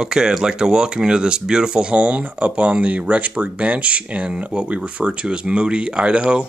Okay, I'd like to welcome you to this beautiful home up on the Rexburg Bench in what we refer to as Moody, Idaho.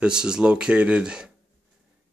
This is located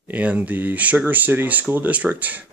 in the Sugar City School District.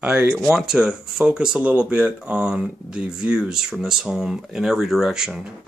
I want to focus a little bit on the views from this home in every direction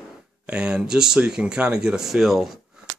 and just so you can kind of get a feel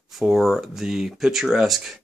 for the picturesque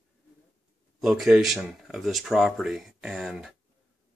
location of this property and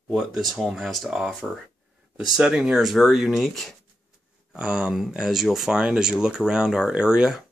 what this home has to offer. The setting here is very unique, um, as you'll find as you look around our area.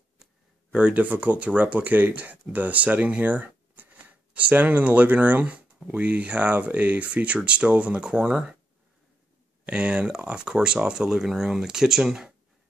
Very difficult to replicate the setting here. Standing in the living room, we have a featured stove in the corner. And of course, off the living room, the kitchen,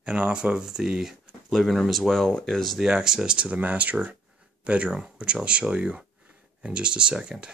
and off of the living room as well is the access to the master bedroom, which I'll show you in just a second.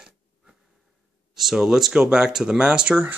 So let's go back to the master.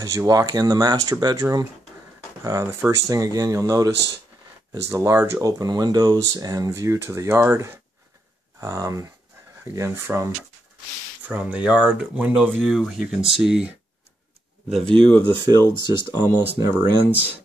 As you walk in the master bedroom, uh, the first thing again you'll notice is the large open windows and view to the yard. Um, again, from from the yard window view, you can see the view of the fields just almost never ends.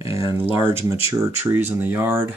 And large mature trees in the yard.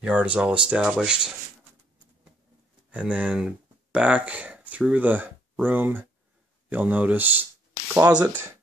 Yard is all established. And then back through the room you'll notice closet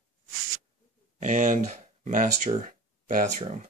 and master bathroom.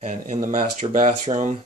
And in the master bathroom,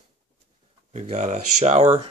we've got a shower.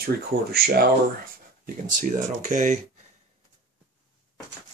three quarter shower. You can see that okay.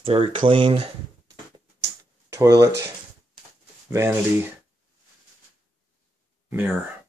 Very clean. Toilet, vanity, mirror.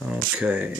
Okay.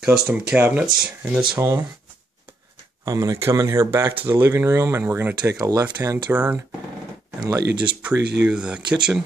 Custom cabinets in this home. I'm going to come in here back to the living room and we're going to take a left-hand turn and let you just preview the kitchen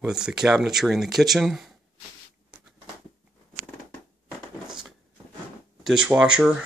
with the cabinetry in the kitchen. Dishwasher.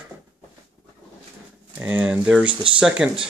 And there's the second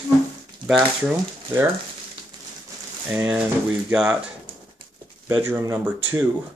bathroom there. And we've got bedroom number two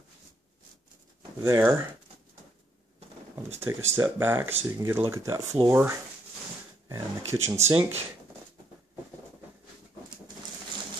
there. I'll just take a step back so you can get a look at that floor and the kitchen sink.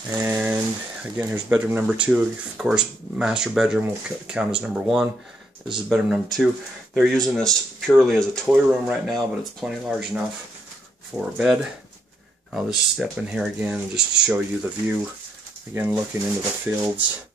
And again, here's bedroom number two. Of course, master bedroom will count as number one. This is bedroom number two. They're using this purely as a toy room right now, but it's plenty large enough for a bed. I'll just step in here again and just show you the view. Again, looking into the fields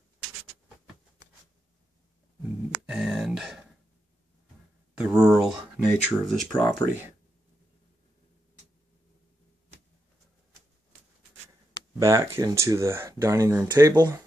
and the rural nature of this property. Back into the dining room table.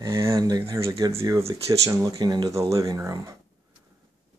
And here's a good view of the kitchen looking into the living room.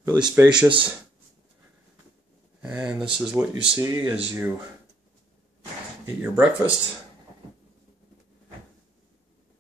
Really spacious. And this is what you see as you eat your breakfast.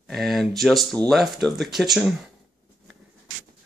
And just left of the kitchen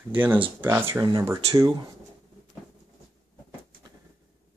Again is bathroom number two.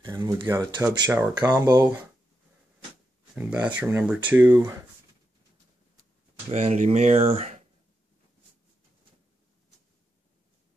And we've got a tub shower combo. And bathroom number two. Vanity mirror.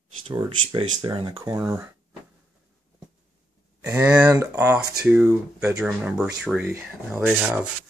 Storage space there in the corner. And off to bedroom number three. Now they have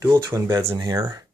dual twin beds in here.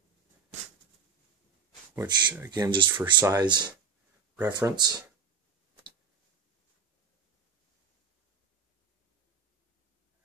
Which again just for size reference.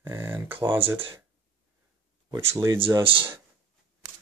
And closet, which leads us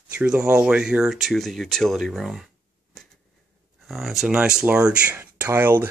through the hallway here to the utility room. Uh, it's a nice large tiled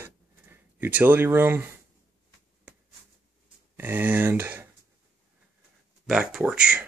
utility room and back porch.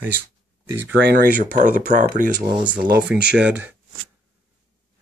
These these granaries are part of the property as well as the loafing shed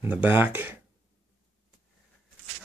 in the back.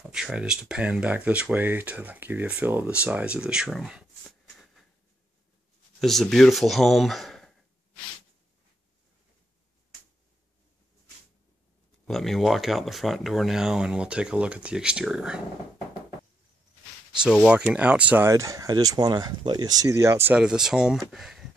I'll try just to pan back this way to give you a feel of the size of this room. This is a beautiful home. Let me walk out the front door now and we'll take a look at the exterior. So walking outside, I just want to let you see the outside of this home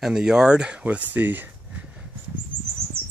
and the yard with the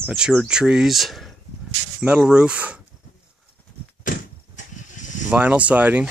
matured trees, metal roof, Vinyl siding.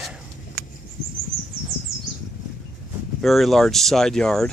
Very large side yard.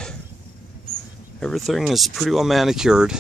Everything is pretty well manicured.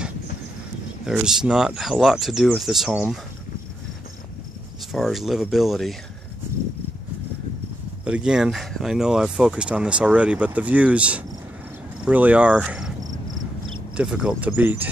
There's not a lot to do with this home as far as livability. But again, I know I've focused on this already, but the views really are difficult to beat.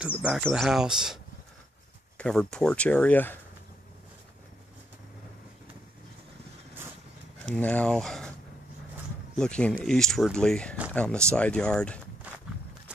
To the back of the house, covered porch area. And now looking eastwardly down the side yard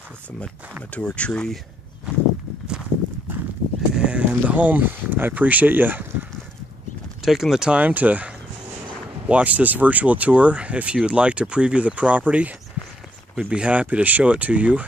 with the mature tree. And the home, I appreciate you taking the time to watch this virtual tour. If you would like to preview the property, we'd be happy to show it to you.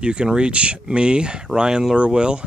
You can reach me, Ryan Lurwell,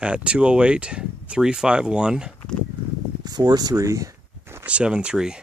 at 208 351 4373.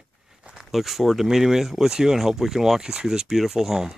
Look forward to meeting with you and hope we can walk you through this beautiful home.